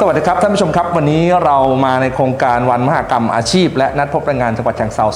สวัสดีครับท่านผู้ชมครับ วันนี้เรามาในโครงการวันมหกรรมอาชีพ และนัดพบแรงงานจังหวัดเชียงเซา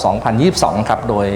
2022 ครับโดย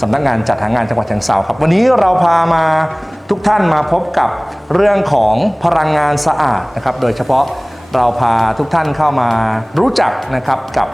สำนักงานจัดหางานจังหวัดเชียงเซาครับ วันนี้เราพามาทุกท่านมาพบกับเรื่องของพลังงานสะอาดนะครับ โดยเฉพาะเราพาทุกท่านเข้ามารู้จักนะครับกับ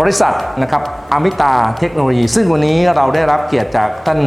บริษัทนะครับอมิตาเทคโนโลยี ซึ่งวันนี้เราได้รับเกียรติจากท่าน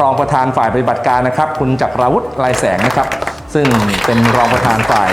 รองประธานฝ่ายปฏิบัติการนะครับ คุณจักรวุฒิลายแสงนะครับ ซึ่งเป็นรองประธานฝ่าย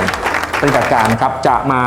ปฏิบัติการครับจะมา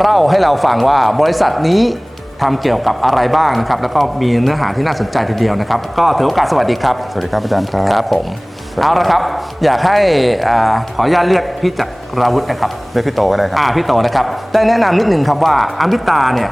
เล่าให้เราฟังว่าบริษัทนี้ทำเกี่ยวกับอะไรบ้างนะครับ แล้วก็มีเนื้อหาที่น่าสนใจทีเดียวนะครับ ก็ถือโอกาสสวัสดีครับ สวัสดีครับอาจารย์ครับครับผมครับเอาละครับ อยากให้อ่าขออนุญาตเรียกพี่จักรวุฒินะครับเรียกพี่โตก็ได้ครับอ่าพี่โตนะครับได้แนะนำนิดนึงครับว่าอมิตาเนี่ย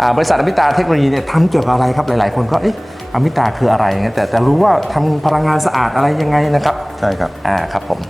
อ่าบริษัทอมิตาเทคโนโลยีเนี่ยทำเกี่ยวกับอะไรครับหลาย ๆ คนก็เอ๊ะอมิตาคืออะไรเงี้ยแต่แต่รู้ว่าทำพลังงานสะอาดอะไรยังไงนะครับใช่ครับอ่าครับผม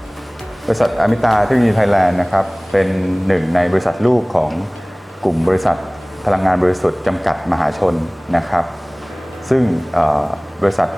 บริษัทอมิตาเทคโนโลยีไทยแลนด์นะครับเป็นหนึ่งในบริษัทลูกของกลุ่มบริษัทพลังงานบริสุทธิ์จำกัดมหาชนนะครับ ซึ่งเอ่อบริษัท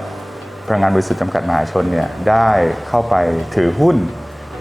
พลังงานบริสุทธิ์จำกัดมหาชนเนี่ยได้เข้าไปถือหุ้น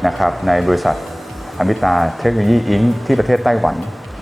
นะครับในบริษัทอมิตาเทคโนโลยีอิงที่ประเทศไต้หวัน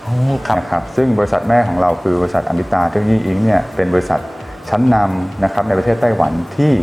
อ๋อครับนะครับซึ่งบริษัทแม่ของเราคือบริษัทอมิตาเทคโนโลยีอิงเนี่ยเป็นบริษัทชั้นนำนะครับในประเทศไต้หวันที่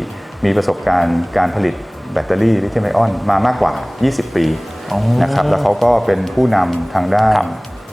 มีประสบการณ์การผลิต แบตเตอรี่ลิเธียมไอออนมามากกว่า 20 ปีอ๋อนะครับแล้วเขาก็เป็นผู้นำทางด้านครับ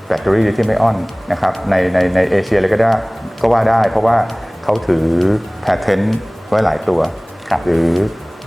แบตเตอรี่ลิเธียมไอออนนะครับในในในเอเชียเลยก็ได้ก็ว่าได้ เพราะว่าเขาถือแพทเทนต์ไว้หลายตัวครับหรือ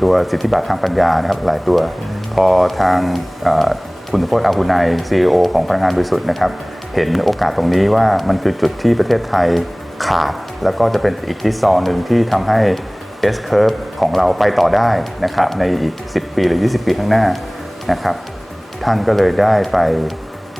ตัวสิทธิบัตรทางปัญญานะครับหลายตัว พอทางเอ่อคุณสมพจน์อาหุไน CEO ของพลังงานบริสุทธิ์นะครับเห็นโอกาสตรงนี้ว่ามันคือจุดที่ประเทศไทยขาด แล้วก็จะเป็นอีกที่ซอว์หนึ่งที่ทำให้ S curve ของเราไปต่อได้นะครับในอีก 10 ปีหรือ 20 ปีข้างหน้านะครับ ท่านก็เลยได้ไป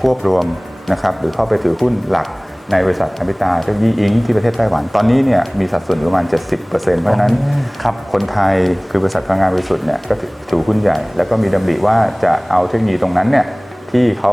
ควบรวมนะครับหรือเข้าไปถือหุ้นหลักในบริษัทอมิตาเทคโนโลยีอิงที่ประเทศไต้หวัน ตอนนี้เนี่ยมีสัดส่วนอยู่ประมาณ 70%เพราะฉะนั้นครับคนไทยคือบริษัทพลังงานบริสุทธิ์เนี่ยก็ถือถือหุ้นใหญ่ แล้วก็มีดำริว่าจะเอาเทคโนโลยีตรงนั้นเนี่ยที่เขา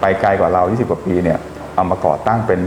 ไปไกลกว่าเรา 20 กว่าปีเนี่ยเอามาก่อตั้งเป็น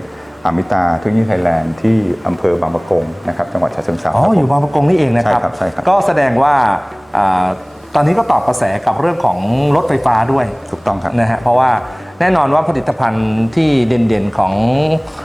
อมิตาเทคโนโลยีไทยแลนด์ที่อำเภอบางปะกงนะครับจังหวัดฉะเชิงเทราอ๋อครับผมอยู่บางประกงนี่เองนะครับ ใช่ครับใช่ครับก็แสดงว่าอ่าตอนนี้ก็ตอบกระแสกับเรื่องของรถไฟฟ้าด้วยถูกต้องครับนะฮะเพราะว่าแน่นอนว่าผลิตภัณฑ์ที่เด่นๆของ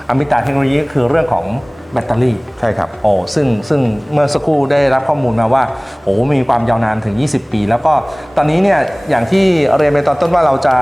อมิตาเทคโนโลยีก็คือเรื่องของแบตเตอรี่ใช่ครับโอ้ซึ่งซึ่งเมื่อสักครู่ได้รับข้อมูลมาว่าโอ้มีความยาวนานถึง 20 ปี แล้วก็ตอนนี้เนี่ยอย่างที่เรียนไปตอนต้นว่าเราจะ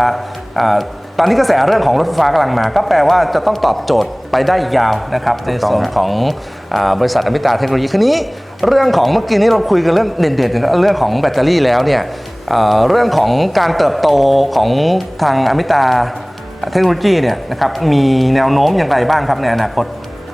อา ตอนนี้กระแสเรื่องของรถไฟฟ้ากำลังมา ก็แปลว่าจะต้องตอบโจทย์ไปได้อีกยาวนะครับในถูกต้องส่วนครับของอาบริษัทอมิตาเทคโนโลยีคืนนี้ เรื่องของเมื่อกี้นี้เราคุยกันเรื่องเด่นๆถึงเรื่องของแบตเตอรี่แล้วเนี่ยเอ่อเรื่องของการเติบโตของทางอมิตาเทคโนโลยีเนี่ยนะครับมีแนวโน้มอย่างไรบ้างครับในอนาคต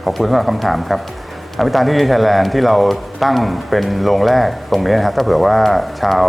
ขอบคุณสำหรับคำถามครับ อมิตาที่ไทยแลนด์ที่เราตั้งเป็นโรงแรกตรงนี้นะครับถ้าเผื่อว่าชาว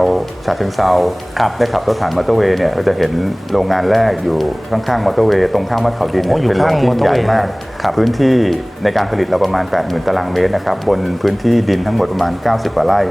ฉะเชิงเซาครับได้ขับรถผ่านมอเตอร์เวย์เนี่ยก็จะเห็นโรงงานแรกอยู่ข้างๆมอเตอร์เวย์ตรงข้ามวัดเขาดินโอ้อยู่เป็นโรงข้างที่มอเตอร์ใหญ่เวย์มากครับพื้นที่ในการผลิตเราประมาณ 80,000 ตารางเมตรนะครับบนพื้นที่ดินทั้งหมดประมาณ 90กว่าไร่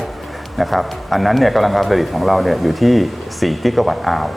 นะครับอันนั้นเนี่ยกำลังการผลิตของเราเนี่ยอยู่ที่ 4 กิกะวัตต์อาวร์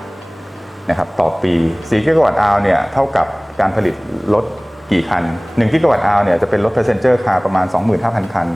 นะครับต่อปี 4 กิกะวัตต์อาวเนี่ยเท่ากับการผลิตรถ กี่คัน1กิกะวัตต์อาวเนี่ยจะเป็นรถ passenger car ประมาณ 25,000 คัน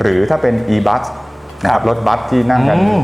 หรือถ้าเป็น e-bus นะครับรถบัสที่นั่งกันอืม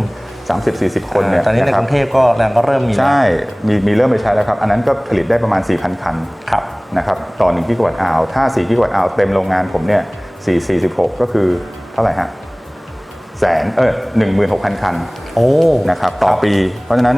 30-40 คนเนี่ยตอนนี้ในะคกรับรุงเทพก็แรงก็เริ่มมีแล้วใช่ มีมีเริ่มไปใช้แล้วครับ อันนั้นก็ผลิตได้ประมาณ 4,000 คันครับนะครับต่อ 1กิกะวัตต์อาวถ้า 4กิกะวัตต์อาวเต็มโรงงานผมเนี่ย4 46 ก็คือเท่าไหร่ฮะแสนเออ16,000คันโอ้นะครับต่อปี เพราะฉะนั้น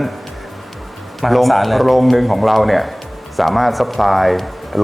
มโรหางศาลเลยโรงหนึ่งของเราเนี่ยสามารถสปาย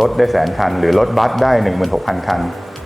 รถได้แสนคัน หรือรถบัสได้ 16,000 คัน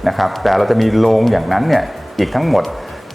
นะครับแต่เราจะมีโรงอย่างนั้นเนี่ยอีกทั้งหมด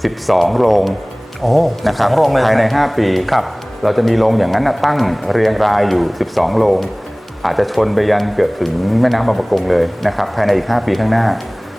12 โรงโอ้นะครับสองโรงเลยภายในะ5ปีครับเราจะมีโรงอย่างนั้นนะตั้งเรียงรายอยู่ 12 โรง อาจจะชนไปยันเกือบถึงแม่น้ำบางประกงเลยนะครับภายในอีก 5 ปีข้างหน้า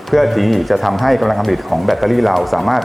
เพื่อที่จะทำให้กำลังการผลิตของแบตเตอรี่เราสามารถ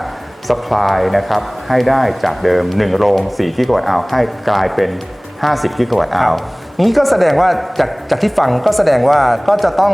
สปายนะครับให้ได้จากเดิม 1 โรง 4 กิกะวัตต์อาวให้กลายเป็น 50 กิกะวัตต์อาว นี้ก็แสดงว่าจากจากที่ฟังก็แสดงว่าก็จะต้อง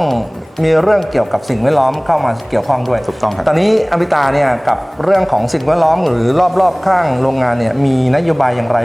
มีเรื่องเกี่ยวกับสิ่งแวดล้อมเข้ามาเกี่ยวข้องด้วยถูกต้องครับ ตอนนี้อมิตาเนี่ยกับเรื่องของสิ่งแวดล้อมหรือรอบๆข้างโรงงานเนี่ยมีนโยบายอย่างไร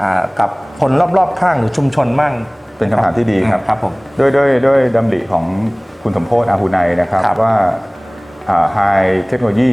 อ่ากับคนรอบๆข้างหรือชุมชนมั่งเป็นคำถามที่ดีครับ ครับผม ด้วยด้วยด้วยดำริของคุณสมโพธอาหุไนนะครับครับ ว่าไฮเทคโนโลยี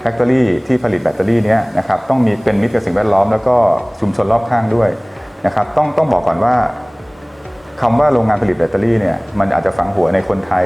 แฟคทอรี่ที่ผลิตแบตเตอรี่เนี้ยนะครับต้องมีเป็นมิตรกับสิ่งแวดล้อมแล้วก็ชุมชนรอบข้างด้วยนะครับต้องต้องบอกก่อนว่า คำว่าโรงงานผลิตแบตเตอรี่เนี่ยมันอาจจะฝังหัวในคนไทย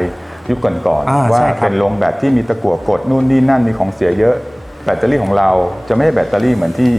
ยุคก่อนอ่าๆว่าใช่ครับเป็นโรงแบตที่มีตะกั่วกดนู่นนี่นั่นมีของเสียเยอะ แบตเตอรี่ของเราจะไม่ใช่แบตเตอรี่เหมือนที่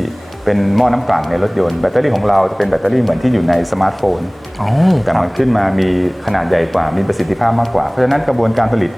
เป็นหม้อน้ำกลั่นในรถยนต์แบตเตอรี่ของเราจะเป็นแบตเตอรี่เหมือนที่อยู่ในสมาร์ทโฟน อ๋อ แต่มันขึ้นมามีขนาดใหญ่กว่า มีประสิทธิภาพมากกว่า เพราะฉะนั้นกระบวนการผลิต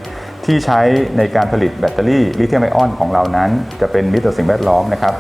ที่ใช้ในการผลิตแบตเตอรี่ลิเธียมไอออนของเรานั้น จะเป็นมิตรต่อสิ่งแวดล้อมนะครับ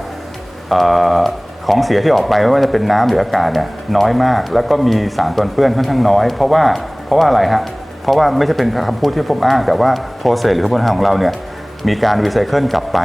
เออ ของเสียที่ออกไปไม่ว่าจะเป็นน้ำหรืออากาศเนี่ยน้อยมาก แล้วก็มีสารปนเปื้อนค่อนข้างน้อย เพราะว่าเพราะว่าอะไรฮะเพราะว่าไม่ใช่เป็นคำพูดที่ผมอ้าง แต่ว่าโปรเซสหรือกระบวนการของเราเนี่ยมีการรีไซเคิลกลับไป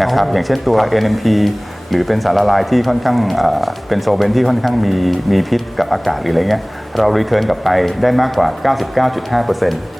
นะครับอ๋ออย่างเช่นตัว NMP หรือเป็นสารละลายที่ค่อนข้างเอ่อเป็นโซเวนที่ค่อนข้างมีมีพิษกับอากาศหรืออะไรเงี้ยเรารีเทิร์นกลับไปได้มากกว่า 99.5%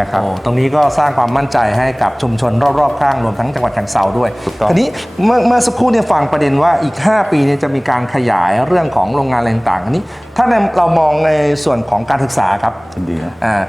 นะครับโอ้ตรงนี้ก็สร้างความมั่นใจให้กับชุมชนรอบๆข้างรวมทั้งจังหวัดฉะเทราด้วยถูกต้องทีนี้เมื่อเมื่อสักครู่เนี่ยฟังประเด็นว่าอีก 5 ปีเนี่ยจะมีการขยายเรื่องของโรงงานอะไรต่างๆอันนี้ ถ้าในเรามองในส่วนของการศึกษาครับยินดีนะอ่า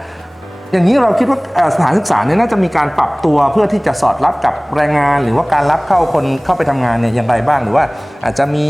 อย่างนี้เราคิดว่าเอ่อสถานศึกษาเนี่ยน่าจะมีการปรับตัวเพื่อที่จะสอดรับกับแรงงาน หรือว่าการรับเข้าคนเข้าไปทำงานเนี่ยอย่างไรบ้าง หรือว่าอาจจะมี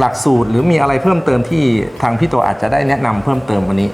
หลักสูตรหรือมีอะไรเพิ่มเติมที่ทางพี่โตอาจจะได้แนะนำเพิ่มเติมวันนี้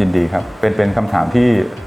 ยินดีครับ เป็นเป็นคำถามที่เอ่อ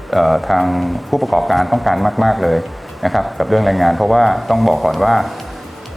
ทางผู้ประกอบการต้องการมาก ๆ เลยนะครับกับเรื่องแรงงาน เพราะว่าต้องบอกก่อนว่า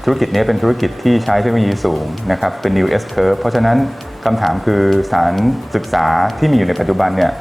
ธุรกิจนี้เป็นธุรกิจที่ใช้เทคโนโลยีสูงนะครับเป็น new S curve เพราะฉะนั้นคำถามคือสถารศึกษาที่มีอยู่ในปัจจุบันเนี่ย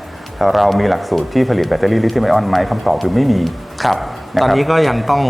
เรามีหลักสูตรที่ผลิตแบตเตอรี่ลิเธียมไอออนไหมคำตอบคือไม่มีครับนะครับตอนนี้ก็ยังต้อง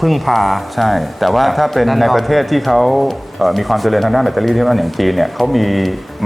พึ่งพาใช่ แต่ว่าครับถ้าเป็นด้านนอกในประเทศที่เขาเอ่อมีความเจริญทางด้านแบตเตอรี่ที่ว่าอย่างจีนเนี่ยเขามี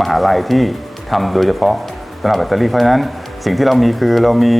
มหาลัยที่ทำโดยเฉพาะสำหรับแบตเตอรี่เพราะฉะนั้น สิ่งที่เรามีคือเรามี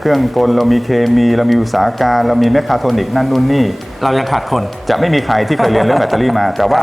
เครื่องกล เรามีเคมี เรามีอุตสาหการ เรามีแมคคาโทรนิกนั่นนู่นนี่ เรายังขาดคน จะไม่มีใครที่เคยเรียนเรื่องแบตเตอรี่มา แต่ว่า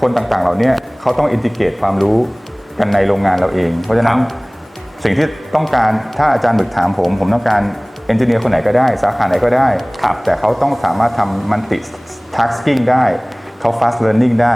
คนต่างๆเหล่านี้เขาต้องอินทิเกรตความรู้กันในโรงงานเราเอง เพราะฉะนั้นครับสิ่งที่ต้องการถ้าอาจารย์บึกถามผม ผมต้องการเอนจิเนียร์คนไหนก็ได้ สาขาไหนก็ได้ครับแต่เขาต้องสามารถทำมันติทักสกิ้งได้เขา fast learning ได้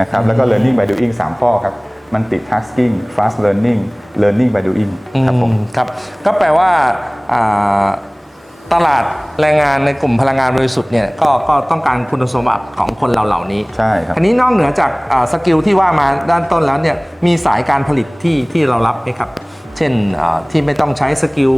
นะครับแล้วก็ learning by doing 3 ข้อครับ มันติ tasking fast learning learning by doing ครับผมอืมครับก็แปลว่าอ่าตลาดแรงงานในกลุ่มพลังงานบริสุทธิ์เนี่ยก็ก็ต้องการคุณสมบัติของคนเราเหล่านี้ ใช่ครับทีนี้นอกเหนือจากอ่าสกิลที่ว่ามาด้านต้นแล้วเนี่ยมีสายการผลิตที่ที่เรารับไหมครับ เช่นอ่าที่ไม่ต้องใช้สกิล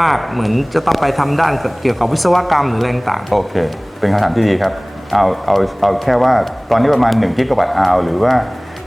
มากเหมือนจะต้องไปทำด้านเกี่ยวกับวิศวกรรมหรืออะไรต่างโอเค เป็นคำถามที่ดีครับ เอาเอาเอาแค่ว่าตอนนี้ประมาณ1กิกะวัตต์อาวหรือว่า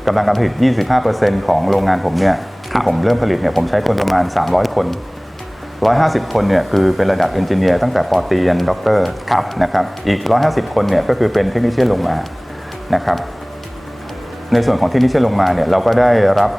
กำลังการผลิต 25%ของโรงงานผมเนี่ยครับที่ผมเริ่มผลิตเนี่ยผมใช้คนประมาณ 300 คน 150 คนเนี่ยคือเป็นระดับเอนจิเนียร์ตั้งแต่ปอตรียันด็อกเตอร์ครับนะครับอีก 150 คนเนี่ยก็คือเป็นเทคนิชเชียนลงมานะครับในส่วนของเทคนิชเชียนลงมาเนี่ยเราก็ได้รับ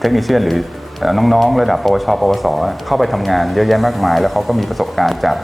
เทคนิชเชียนหรือเอ่อน้องๆ ระดับปวช ปวส เข้าไปทำงานเยอะแยะมากมาย แล้วเขาก็มีประสบการณ์จาก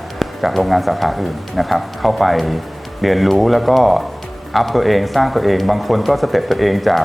จากโรงงานสาขาอื่นนะครับเข้าไปเรียนรู้แล้วก็ อัพตัวเองสร้างตัวเอง บางคนก็สเต็ปตัวเองจาก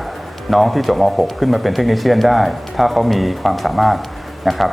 น้องที่จบม .6 ขึ้นมาเป็นเทคนิชเชียนได้ ถ้าเขามีความสามารถนะครับ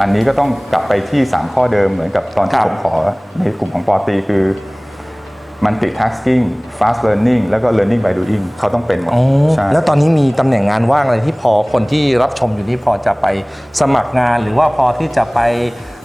อันนี้ก็ต้องกลับไปที่ 3 ข้อเดิมเหมือนกับตอนคที่รับผมขอในกลุ่มของปอตรีคือ multitasking fast learning แล้วก็ learning by doing เขาต้องเป็นหมดๆอ๋อใช่แล้วตอนนี้มีตำแหน่งงานว่างอะไรที่พอคนที่รับชมอยู่นี่พอจะไปสมัครงานหรือว่าพอที่จะไปอ่า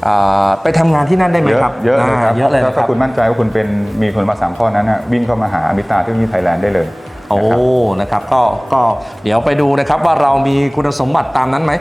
ไปทำงานที่นั่นได้ไหมเยอะครับ เยอะเลยครับาเยอะเลยถ้านะคถ้ารับคุณมั่นใจว่าคุณเป็นมีคุณมาสามข้อนั้นนะวิ่งเข้ามาหาอมิตาเทคโนโลยีไทยแลนด์ได้เลยโอ้นะครับนะครับ ก็ ก็ เดี๋ยวไปดูนะครับว่าเรามีคุณสมบัติตามนั้นไหม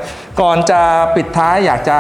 ก่อนจะปิดท้ายอยากจะ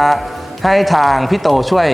ให้ทางพี่โตช่วย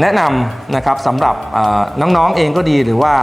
แนะนำนะครับสำหรับเอ่อน้องๆเองก็ดีหรือว่า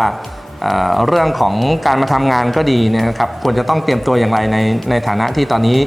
เอ่อเรื่องของการมาทำงานก็ดีเนยนะครับ ควรจะต้องเตรียมตัวอย่างไรในในฐานะที่ตอนนี้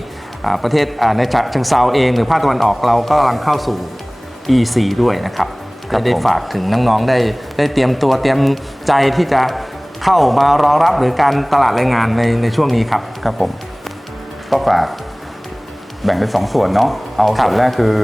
อ่าประเทศอ่าในฉะเชิงเซาเอง หรือภาคตะวันออกเราก็กำลังเข้าสู่ EC ด้วยนะครับครับได้ได้ผม ฝากถึงน้องๆได้ได้เตรียมตัวเตรียมใจที่จะเข้ามารอรับหรือการตลาดแรงงานในในช่วงนี้ครับ ครับผมก็ฝากแบ่งเป็นสองส่วนเนาะเอาครับส่วนแรกคือ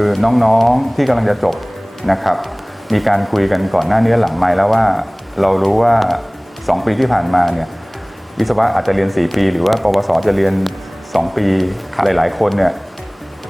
น้องๆที่กำลังจะจบนะครับ มีการคุยกันก่อนหน้านี้หลังไม่แล้วว่าเรารู้ว่า 2 ปีที่ผ่านมาเนี่ยวิศวะอาจจะเรียน 4 ปี หรือว่าปวสจะเรียน 2 ปีครับ หลาย ๆ คนเนี่ย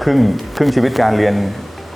ครึ่งครึ่งชีวิตการเรียน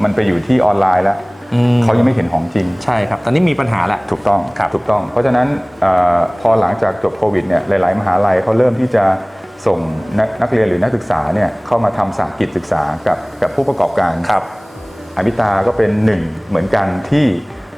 มันไปอยู่ที่ออนไลน์แล้วอืมเขายังไม่เห็นของจริง ใช่ครับ ตอนนี้มีปัญหาแล้วถูกต้องครับถูกต้อง เพราะฉะนั้นเออพอหลังจากจบโควิดเนี่ยหลาย ๆ มหาลัยเขาเริ่มที่จะส่งนักนักเรียนหรือนักศึกษาเนี่ยเข้ามาทำสาหกิจศึกษากับกับผู้ประกอบการครับอภิตาก็เป็นหนึ่งเหมือนกันที่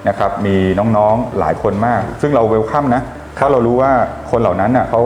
นะครับมีน้องๆหลายคนมาก ซึ่งเราเวลคัมนะเพราะเรารู้ว่าคนเหล่านั้นน่ะเขา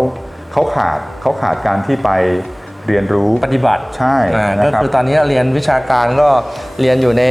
เขาขาดเขาขาดการที่ไป เรียนรู้ปฏิบัติใช่อ่านะก็ครับ คือตอนนี้เรียนวิชาการก็เรียนอยู่ใน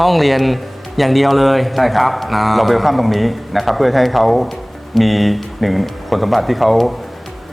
ห้องเรียนอย่างเดียวเลยใช่ครับ นะเราเวลคัมตรงนี้นะครับเพื่อให้เขามีหนึ่งคุณสมบัติที่เขา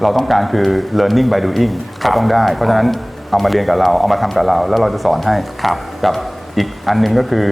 เราต้องการคือ learning by doing เขาต้องได้ เพราะฉะนั้นเอามาเรียนกับเราเอามาทำกับเรา แล้วเราจะสอนให้ ครับ กับอีกอันหนึงก็คือ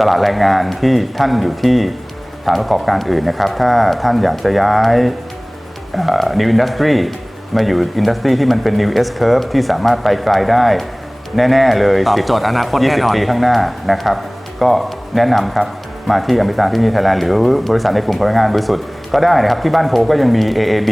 ตลาดแรงงานที่ท่านอยู่ที่สถานประกอบการอื่นนะครับ ถ้าท่านอยากจะย้ายเอ่อ new industry มาอยู่อินดัสทรีที่มันเป็น new S curve ที่สามารถไปไกลได้แน่ ๆ เลยตอบ10โจทย์อนาคตแน่นอน20ปีข้างหน้านะครับ ก็แนะนำครับมาที่อเมริกาที่นี่ไทยแลนด์หรือบริษัทในกลุ่มพลังงานบริสุทธิ์ก็ได้นะครับ ที่บ้านโพก็ยังมี AAB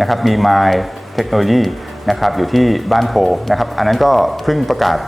นะครับมี My Technology นะครับอยู่ที่บ้านโพนะครับ อันนั้นก็เพิ่งประกาศ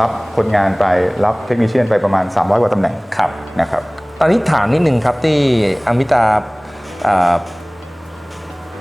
รับคนงานไปรับเทคนิชเชียนไปประมาณ 300 กว่าตำแหน่งครับนะครับ ตอนนี้ถามนิดหนึ่งครับที่อมิตาเอ่อ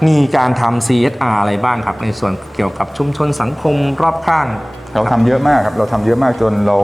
มีการทำ CSR อะไรบ้างครับ ในส่วนเกี่ยวกับชุมชนสังคมรอบข้าง เราทำเยอะมากครับ เราทำเยอะมากจนเรา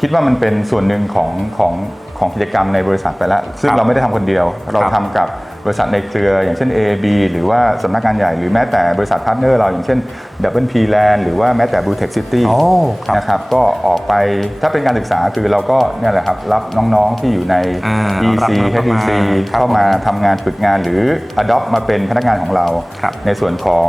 คิดว่ามันเป็นส่วนหนึ่งของของของกิจกรรมในบริษัทไปแล้ว ซึ่งครับเราไม่ได้ทำคนเดียว เราทำกับ บริษัทในเครืออย่างเช่น AAB หรือว่าสำนักงานใหญ่หรือแม้แต่บริษัทพาร์ทเนอร์เราอย่างเช่น Double P Land หรือว่าแม้แต่ Blue Tech City โอ้ครับนะครับก็ออกไปถ้าเป็นการศึกษาคือเราก็เนี่ยแหละครับรับน้องๆที่อยู่ในอ่า EC รับเข้ามา HEC ครับเข้ามาทำงานฝึกงานหรือ adopt มาเป็นพนักงานของเราครับในส่วนของ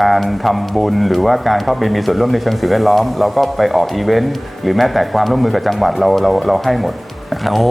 การทำบุญหรือว่าการเข้าไปมีส่วนร่วมในเชิงสิ่งแวดล้อม เราก็ไปออกอีเวนต์หรือแม้แต่ความร่วมมือกับจังหวัดเราเราเราให้หมด นะครับโอ้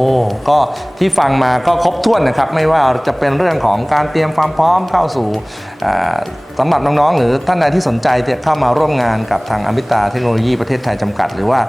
ก็ที่ฟังมาก็ครบถ้วนนะครับ ไม่ว่าจะเป็นเรื่องของการเตรียมความพร้อมเข้าสู่สำหรับน้องๆหรือท่านใดที่สนใจเข้ามาร่วมงานกับทางอมิตาเทคโนโลยีประเทศไทยจำกัด หรือว่า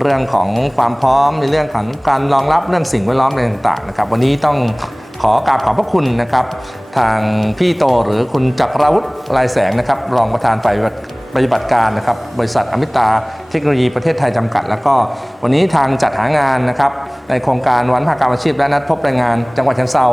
เรื่องของความพร้อมในเรื่องของการรองรับเรื่องสิ่งแวดล้อมอะไรต่างๆนะครับ วันนี้ต้องขอกราบขอบพระคุณนะครับ ทางพี่โตหรือคุณจักรวุฒิลายแสงนะครับ รองประธานฝ่าย ปฏิบัติการนะครับบริษัทอมิตาเทคโนโลยีประเทศไทยจำกัด แล้วก็วันนี้ทางจัดหางานนะครับในโครงการวันภาคกรรมอาชีพ และนัดพบแรงงาน จังหวัดเชียงเซา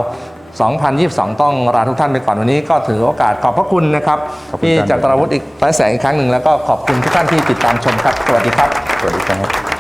2022 ต้องลาทุกท่านไปก่อนวันนี้ก็ถือโอกาสขอบพระคุณนะครับขอบคุณพี่ครับจักรวุฒิอีกลายแสงอีกครั้งหนึ่งแล้วก็ขอบคุณทุกท่านที่ติดตามชมครับ สวัสดีครับ สวัสดีครับ